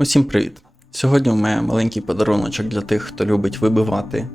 Усім привіт! Сьогодні у мене маленький подаруночок для тих, хто любить вибивати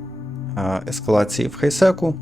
е, ескалації в хайсеку.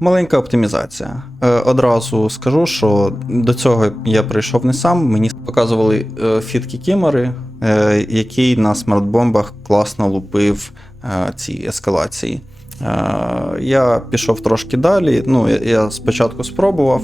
Маленька оптимізація. Е, одразу скажу, що до цього я прийшов не сам. Мені показували е, фітки Кімори, е, який на смартбомбах класно лупив ці ескалації. Я пішов трошки далі. Ну, я спочатку спробував,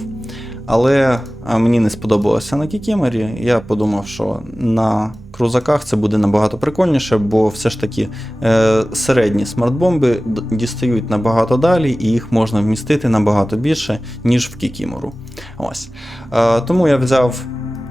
але мені не сподобалося на Кікімері. Я подумав, що на крузаках це буде набагато прикольніше, бо все ж таки е, середні смартбомби дістають набагато далі, і їх можна вмістити набагато більше, ніж в Кікімору. Ось. Е, тому я взяв.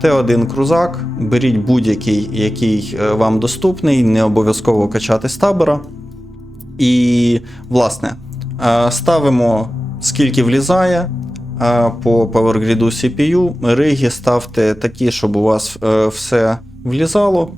Т1 крузак, беріть будь-який, який е, вам доступний, не обов'язково качати з табора. І, власне, ставимо скільки влізає по PowerGrid CPU. Риги ставте такі, щоб у вас е, все влізало.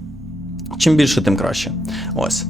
Чим більше, тим краще. Ось.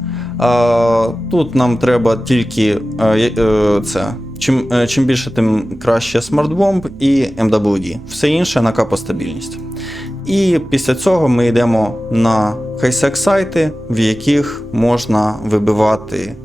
Тут нам треба тільки е, е, це. Чим, чим більше, тим краще смартбомб і MWD. Все інше на капостабільність. І після цього ми йдемо на хайсек сайти, в яких можна вибивати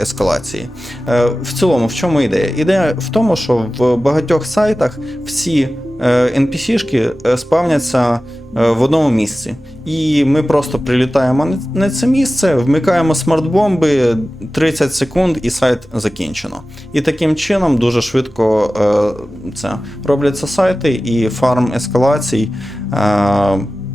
ескалації. Е, в цілому, в чому ідея? Ідея в тому, що в багатьох сайтах всі е, NPC-шки е, спавняться е, в одному місці. І ми просто прилітаємо на- це місце, вмикаємо смартбомби 30 секунд, і сайт закінчено. І таким чином дуже швидко е, це робляться сайти, і фарм ескалацій.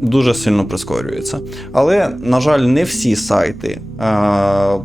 Дуже сильно прискорюється. Але, на жаль, не всі сайти е,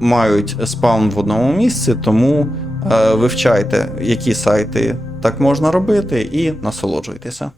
мають спаун в одному місці, тому е, вивчайте, які сайти так можна робити, і насолоджуйтеся.